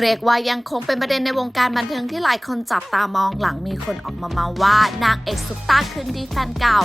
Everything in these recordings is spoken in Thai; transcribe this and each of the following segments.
เรียกว่ายังคงเป็นประเด็นในวงการบันเทิงที่หลายคนจับตามองหลังมีคนออกมาเมาว่านางเอกซุปตาคืนดีแฟนเก่า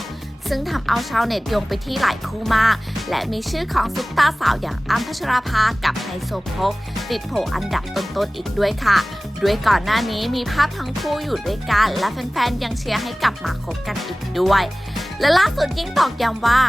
ซึ่งทำเอาชาวเน็ตโยงไปที่หลายคู่มาก และมีชื่อของซุปตาสาวอย่างอ้ำพัชราภากับไฮโซโพกติดโผอันดับต้นๆอีกด้วยค่ะ ด้วยก่อนหน้านี้มีภาพทั้งคู่อยู่ด้วยกัน และแฟนๆยังเชียร์ให้กลับมาคบกันอีกด้วย และล่าสุดยิ่งตอกย้ำว่า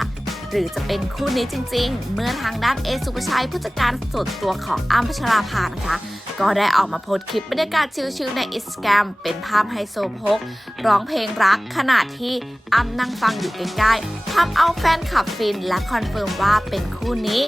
หรือจะเป็นคู่นี้จริง ๆ เมื่อทางด้านเอสุภชัยผู้จัดการส่วนตัวของอ้ำพัชราภานะคะ ก็ได้ออกมาโพสต์คลิปบรรยากาศชิลๆในอินสตาแกรมเป็นภาพไฮโซโพกร้องเพลงรักขณะที่อ้ำนั่งฟังอยู่ใกล้ๆทำเอาแฟนคลับฟินและคอนเฟิร์มว่าเป็นคู่นี้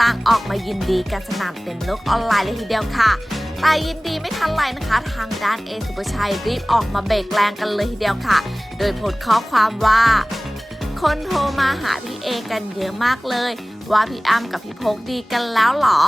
ต่างออกมายินดีกันสนั่นเต็มโลกออนไลน์เลยทีเดียวค่ะแต่ยินดีไม่ทันไรนะคะ ทางด้านเอสุภชัยรีบออกมาเบรกแรงกันเลยทีเดียวค่ะ โดยโพสข้อความว่า คนโทรมาหาพี่เอ กันเยอะมากเลย ว่าพี่อ้ำกับพี่พกดีกันแล้วหรอ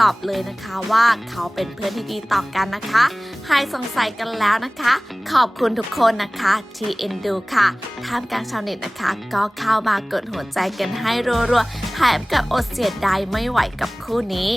ตอบเลยนะคะว่าเขาเป็นเพื่อนที่ดีต่อกันนะคะหายสงสัยกันแล้วนะคะ ขอบคุณทุกคนนะคะที่เอ็นดูค่ะท่ามกลางชาวเน็ตนะคะ ก็เข้ามากดหัวใจกันให้รัวๆแถมกับอดเสียดายไม่ไหวกับคู่นี้